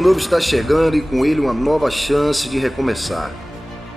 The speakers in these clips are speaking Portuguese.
novo está chegando e com ele uma nova chance de recomeçar.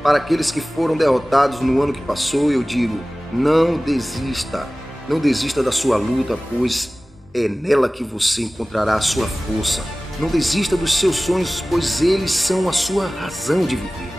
Para aqueles que foram derrotados no ano que passou, eu digo: não desista. Não desista da sua luta, pois é nela que você encontrará a sua força. Não desista dos seus sonhos, pois eles são a sua razão de viver.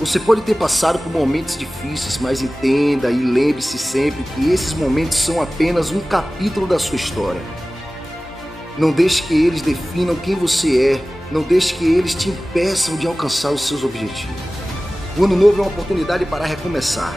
Você pode ter passado por momentos difíceis, mas entenda e lembre-se sempre que esses momentos são apenas um capítulo da sua história. Não deixe que eles definam quem você é. Não deixe que eles te impeçam de alcançar os seus objetivos. O ano novo é uma oportunidade para recomeçar,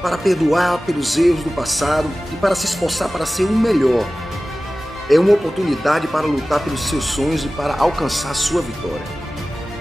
para perdoar pelos erros do passado e para se esforçar para ser o melhor. É uma oportunidade para lutar pelos seus sonhos e para alcançar sua vitória.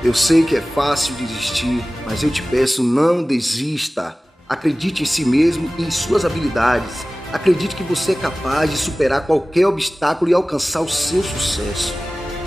Eu sei que é fácil desistir, mas eu te peço, não desista. Acredite em si mesmo e em suas habilidades. Acredite que você é capaz de superar qualquer obstáculo e alcançar o seu sucesso.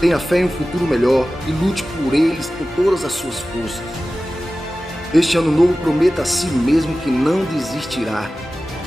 Tenha fé em um futuro melhor e lute por eles com todas as suas forças. Este ano novo prometa a si mesmo que não desistirá.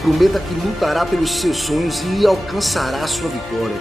Prometa que lutará pelos seus sonhos e alcançará a sua vitória.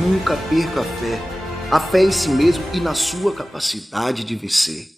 Nunca perca a fé. A fé em si mesmo e na sua capacidade de vencer.